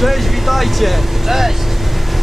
Cześć, witajcie! Cześć!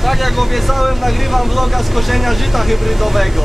Tak jak obiecałem, nagrywam vloga z koszenia żyta hybrydowego.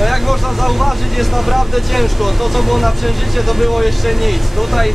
No jak można zauważyć, jest naprawdę ciężko. To, co było na przężycie, to było jeszcze nic. Tutaj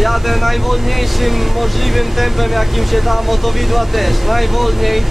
jadę najwolniejszym możliwym tempem, jakim się da, motowidła też. Najwolniej.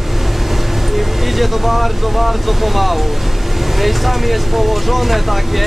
I idzie to bardzo, bardzo pomału. Miejscami jest położone takie,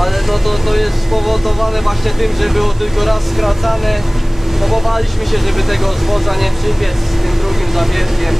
ale no to, to jest spowodowane właśnie tym, że było tylko raz skracane. No bo baliśmy się, żeby tego zboża nie przybiec z tym drugim zabiegiem.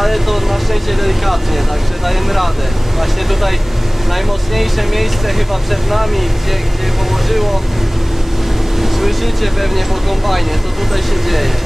Ale to na szczęście delikatnie, także dajemy radę. Właśnie tutaj najmocniejsze miejsce chyba przed nami, gdzie, gdzie położyło. Słyszycie pewnie po kombajnie, co tutaj się dzieje.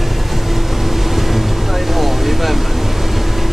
Tutaj, o i bęben.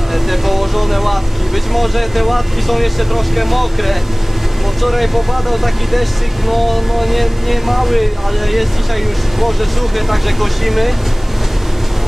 Te, te położone łatki. Być może te łatki są jeszcze troszkę mokre, bo wczoraj popadał taki deszczyk, no, no nie, nie mały, ale jest dzisiaj już może suchy, także kosimy.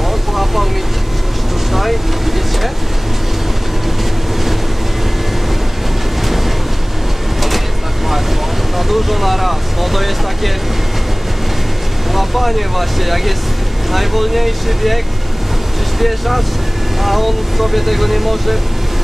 O, złapał mi coś tutaj, widzicie? Nie jest tak łatwo. Za dużo na raz, no to jest takie łapanie właśnie, jak jest najwolniejszy bieg, przyspieszasz, a on sobie tego nie może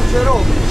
przerobić.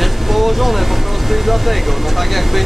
Jest położone po prostu i dlatego, no tak jakby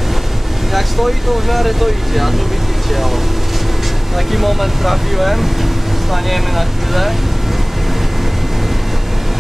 jak stoi to w miarę to idzie, a tu widzicie o. Taki moment trafiłem, staniemy na chwilę.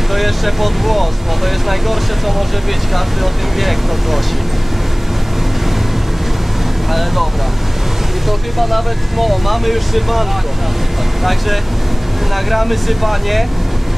To jeszcze pod włos, no to jest najgorsze co może być, każdy o tym wie kto prosi. Ale dobra. I to chyba nawet, no mamy już sypanko. Także nagramy sypanie,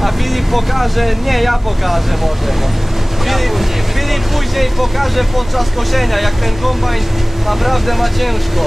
a Filip pokaże, nie ja pokażę może. No. Filip, Filip później pokaże podczas koszenia, jak ten kombajn naprawdę ma ciężko.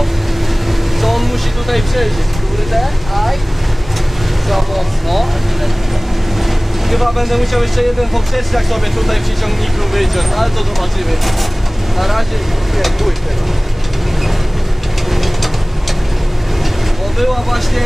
Co on musi tutaj przeżyć. Kurde, aj. Za mocno. Chyba będę musiał jeszcze jeden poprzeczniak sobie tutaj przy ciągniku wyciąć, ale to zobaczymy. Na razie nie, dwójkę. Bo była właśnie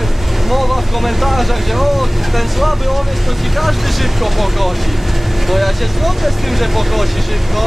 mowa w komentarzach, że o, ten słaby owiec to ci każdy szybko pokosi. No ja się zgodzę z tym, że pokosi szybko.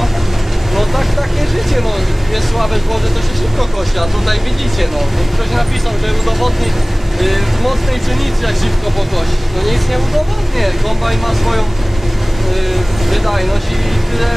No tak, takie życie, no jest słabe zboże, to się szybko kosi, a tutaj widzicie, no ktoś napisał, że udowodni yy, w mocnej pszenicy jak szybko pokosi. No nic nie udowodnię, kombajn ma swoją yy, wydajność i tyle,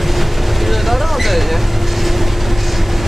tyle da radę, nie?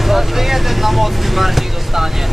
Każdy jeden na mocnym bardziej dostanie.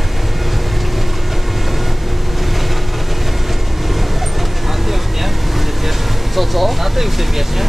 Na tył, nie? Przecież. Co, co? Na tył ty wiesz, nie?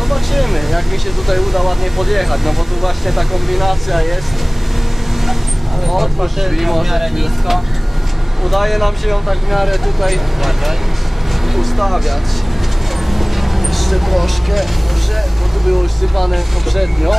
Zobaczymy, jak mi się tutaj uda ładnie podjechać, no bo tu właśnie ta kombinacja jest. Otwórz drzwi może. nisko. Udaje nam się ją tak w miarę tutaj ustawiać. Jeszcze troszkę, może, bo tu było już sypane poprzednio.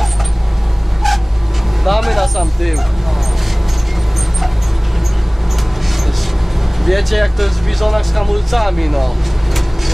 Damy na sam tył. Wiecie jak to jest w bizonach z hamulcami, no.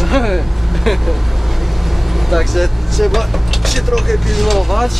Także trzeba się trochę pilnować.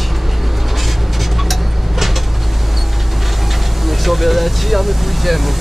Niech sobie leci, a my pójdziemy.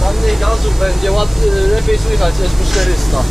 Tam mniej gazu będzie, łat, lepiej słychać SP400.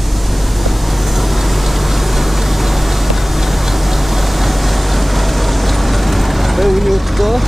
Pełniutko.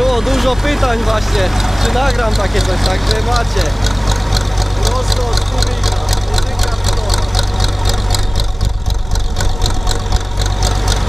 Było dużo pytań właśnie, czy nagram takie coś, także macie. Prosto od kubika, muzyka.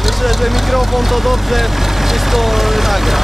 Myślę, że mikrofon to dobrze wszystko nagra.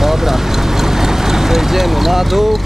Dobra, przejdziemy na dół.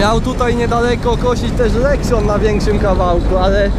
Miał tutaj niedaleko kosić też Lexon na większym kawałku, ale,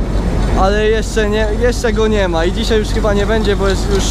ale jeszcze, nie, jeszcze go nie ma i dzisiaj już chyba nie będzie, bo jest już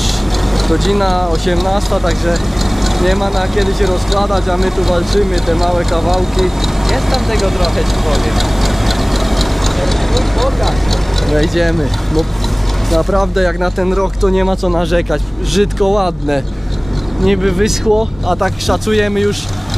godzina 18, także nie ma na kiedy się rozkładać, a my tu walczymy te małe kawałki. Jest tam tego trochę ci powiem. Wejdziemy, bo naprawdę jak na ten rok to nie ma co narzekać. Żydko ładne. Niby wyschło, a tak szacujemy już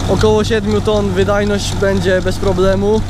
około 7 ton wydajność będzie bez problemu.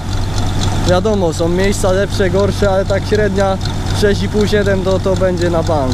Wiadomo, są miejsca lepsze, gorsze, ale tak średnia 6,5-7 to, to będzie na bank.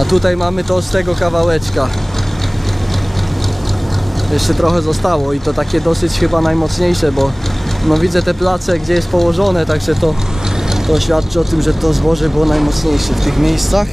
A tutaj mamy to z tego kawałeczka. Jeszcze trochę zostało i to takie dosyć chyba najmocniejsze, bo no widzę te place, gdzie jest położone, także to, to świadczy o tym, że to zboże było najmocniejsze w tych miejscach.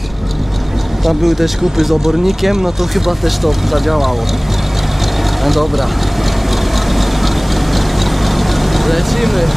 Tam były też kupy z obornikiem, no to chyba też to zadziałało. No dobra. Lecimy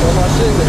do maszyny.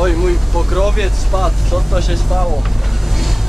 Oj, mój pokrowiec spadł. Co to się stało?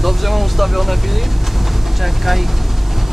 Dobrze mam ustawione, Filip? Czekaj.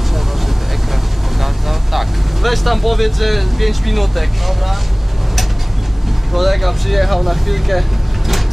Trzeba, żeby ekran się pokazał. Tak. Weź tam powiedz, że 5 minutek. Dobra. Kolega przyjechał na chwilkę.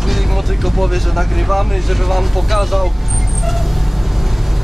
Filip mu tylko powie, że nagrywamy, żeby wam pokazał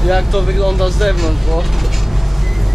jak to wygląda z zewnątrz, bo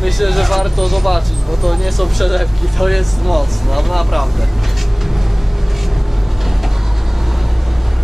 myślę, że warto zobaczyć, bo to nie są przelewki, to jest moc, no naprawdę.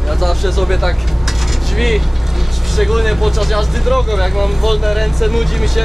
Ja zawsze sobie tak drzwi, szczególnie podczas jazdy drogą, jak mam wolne ręce, nudzi mi się,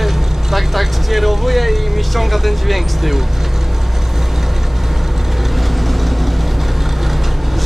tak, tak skierowuję i mi ściąga ten dźwięk z tyłu.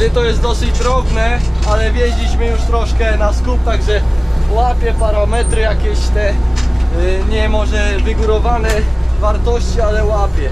Żyto jest dosyć drobne, ale wjeździliśmy już troszkę na skup, także łapie parametry jakieś te y, nie może wygórowane wartości, ale łapie.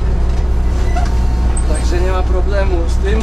Także nie ma problemu z tym.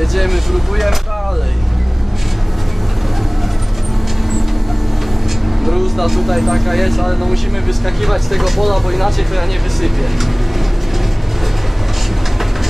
Jedziemy, próbujemy dalej. Bruzda tutaj taka jest, ale no musimy wyskakiwać z tego pola, bo inaczej to ja nie wysypię.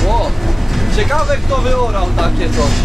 Ło, ciekawe kto wyorał takie coś.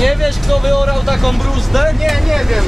Nie wiesz kto wyorał taką bruzdę? Nie, nie wiem.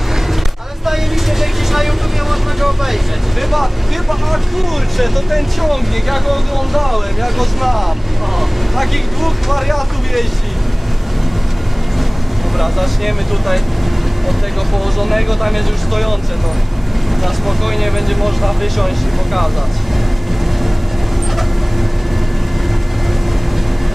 Ale zdaje mi się, że gdzieś na YouTubie można go obejrzeć. Chyba, chyba, a kurczę, to ten ciągnik, ja go oglądałem, ja go znam. O. Takich dwóch wariatów jeździ. Dobra, zaczniemy tutaj od tego położonego, tam jest już stojące, to na spokojnie będzie można wysiąść i pokazać.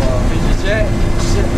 O, widzicie? Szy-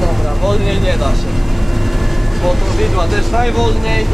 Dobra, wolniej nie da się. Motowidła też najwolniej.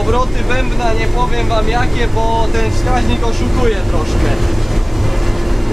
Obroty bębna nie powiem wam jakie, bo ten wskaźnik oszukuje troszkę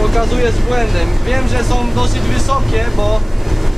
pokazuje z błędem. Wiem, że są dosyć wysokie, bo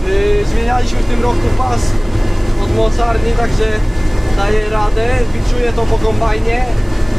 yy, zmienialiśmy w tym roku pas od mocarni, także daje radę, wyczuję to po kombajnie.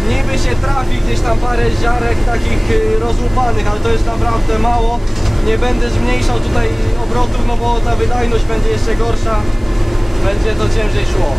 Niby się trafi gdzieś tam parę ziarek takich yy, rozłupanych, ale to jest naprawdę mało. Nie będę zmniejszał tutaj obrotów, no bo ta wydajność będzie jeszcze gorsza. Będzie to ciężej szło.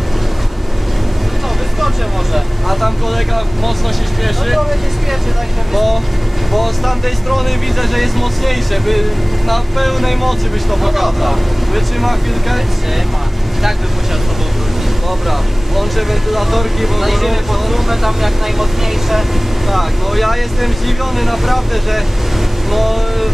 Co, wyskoczę może. A tam kolega mocno się No śpieszy. to będzie śpieszy, także Bo, bo z tamtej strony widzę, że jest mocniejsze, by na pełnej mocy byś to pokazał. Wytrzyma chwilkę? Trzyma. I tak bym musiał z tobą wrócić. Dobra, włączę wentylatorki, bo Zajrzymy pod trumę tam jak najmocniejsze. Tak, no ja jestem zdziwiony naprawdę, że no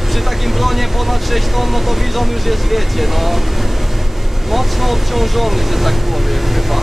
przy takim plonie ponad 6 ton, no to Bizon już jest, wiecie, no mocno obciążony, że tak powiem chyba.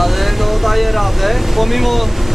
Ale no daje radę, pomimo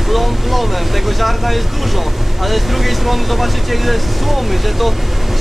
plon plonem, tego ziarna jest dużo, ale z drugiej strony zobaczycie ile jest słomy, że to,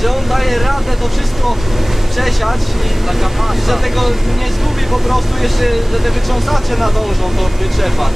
że on daje radę to wszystko przesiać i, Taka. Że tego nie zgubi po prostu jeszcze, że te wytrząsacze nadążą to wyczerpać.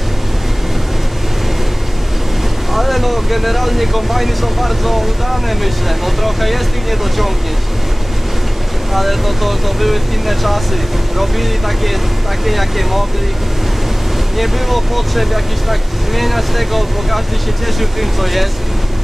Ale no generalnie kombajny są bardzo udane myślę, no trochę jest ich niedociągnięć. Ale to, to, to były inne czasy. Robili takie, takie jakie mogli. Nie było potrzeb jakichś tak zmieniać tego, bo każdy się cieszył tym co jest.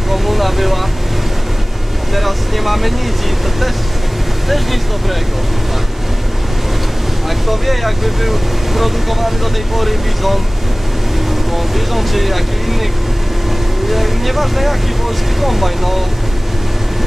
Komuna była. Teraz nie mamy nic i to też, też nic dobrego. Tak. A kto wie jakby był produkowany do tej pory bizon, no bizon czy jaki inny, nie- nieważne jaki polski kombajn, no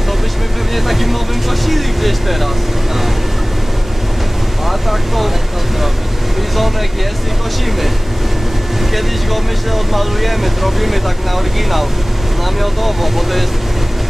to byśmy pewnie takim nowym kosili gdzieś teraz. A tak to bizonek jest i kosimy. Kiedyś go myślę odmalujemy, zrobimy tak na oryginał, namiotowo, bo to jest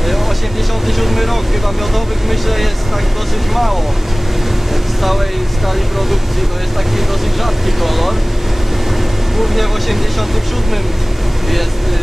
e, 87 rok, chyba miodowych myślę jest tak dosyć mało w całej skali produkcji, to jest taki dosyć rzadki kolor. Głównie w 87 jest y,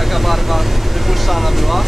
taka barwa wypuszczana była.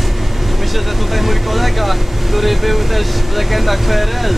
Myślę, że tutaj mój kolega, który był też w legendach PRL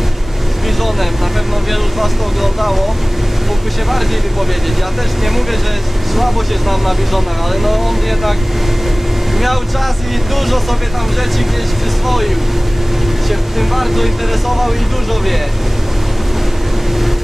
z Bizonem, na pewno wielu z Was to oglądało, mógł mógłby się bardziej wypowiedzieć. Ja też nie mówię, że słabo się znam na bizonach, ale no on jednak miał czas i dużo sobie tam rzeczy gdzieś przyswoił. Się tym bardzo interesował i dużo wie.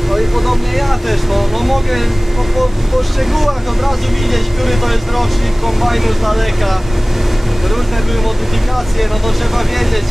No i podobnie ja też, no, no mogę po, po, po szczegółach od razu widzieć, który to jest rocznik kombajnu z daleka. Różne były modyfikacje, no to trzeba wiedzieć,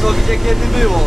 co gdzie kiedy było.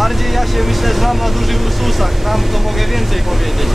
Bardziej ja się myślę znam na dużych Ursusach, tam to mogę więcej powiedzieć.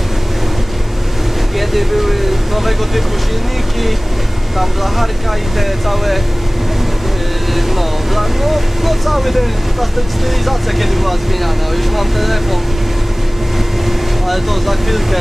Kiedy były nowego typu silniki, tam blacharka i te całe, yy, no, dla, no, no cały ten, ta stylizacja kiedy była zmieniana. Już mam telefon, ale to za chwilkę.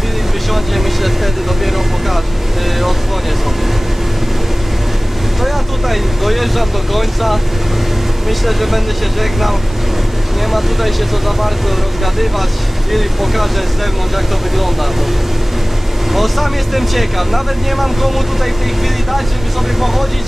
Filip wysiądzie, myślę wtedy dopiero pokażę, yy, odsłonię sobie. To ja tutaj dojeżdżam do końca. Myślę, że będę się żegnał. Nie ma tutaj się co za bardzo rozgadywać. Filip pokaże z zewnątrz jak to wygląda. Bo sam jestem ciekaw. Nawet nie mam komu tutaj w tej chwili dać, żeby sobie pochodzić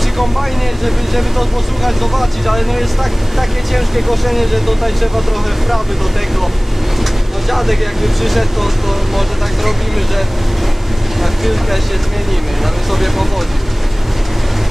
przy kombajnie, żeby, żeby to posłuchać, zobaczyć, ale no jest tak, takie ciężkie koszenie, że tutaj trzeba trochę wprawy do tego. No dziadek jakby przyszedł, to, to może tak zrobimy, że na chwilkę się zmienimy, żeby sobie pochodził.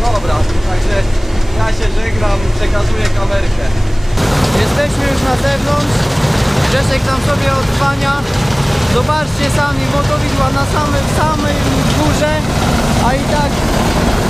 Dobra, także ja się żegnam, przekazuję kamerkę. Jesteśmy już na zewnątrz. Grzesiek tam sobie odwania. Zobaczcie sami, motowidła na samym, samej górze, a i tak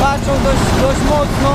patrzą dość, dość mocno.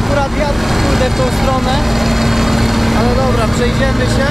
Akurat wiatr kurde w tą stronę. Ale dobra, przejdziemy się.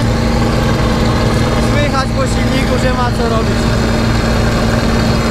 Słychać po silniku, że ma co robić.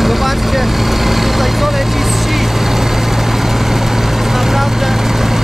Zobaczcie, tutaj co leci z naprawdę,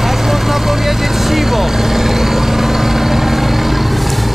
jak można powiedzieć, siwo.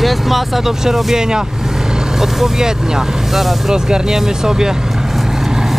Jest masa do przerobienia odpowiednia. Zaraz rozgarniemy sobie.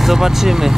Zobaczymy.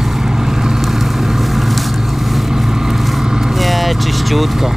Nie, czyściutko.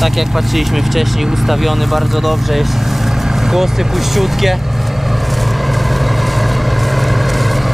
Tak jak patrzyliśmy wcześniej, ustawiony bardzo dobrze jest. Głosy puściutkie.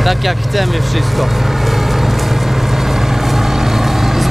Tak jak chcemy wszystko.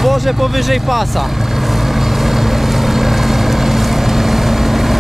Zboże powyżej pasa.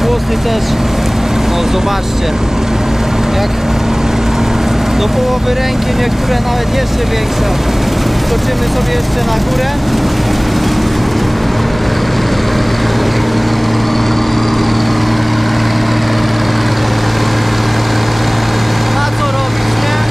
Głosy też. No zobaczcie. Jak do połowy ręki, niektóre nawet jeszcze większe. Skoczymy sobie jeszcze na górę. Ma co robić, nie?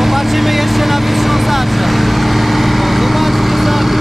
Popatrzymy jeszcze na wyższą zaczę. No, zobaczcie sami.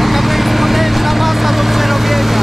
Jaka to jest potężna masa do przerobienia.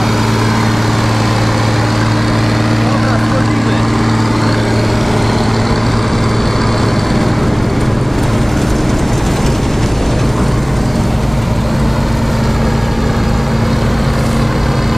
Dobra, schodzimy.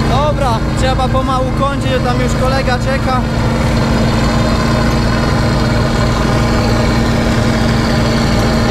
Dobra, trzeba pomału kończyć, bo tam już kolega czeka.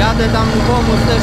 Jadę tam mu pomóc też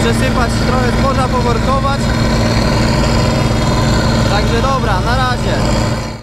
przesypać trochę zboża, poworkować. Także dobra, na razie.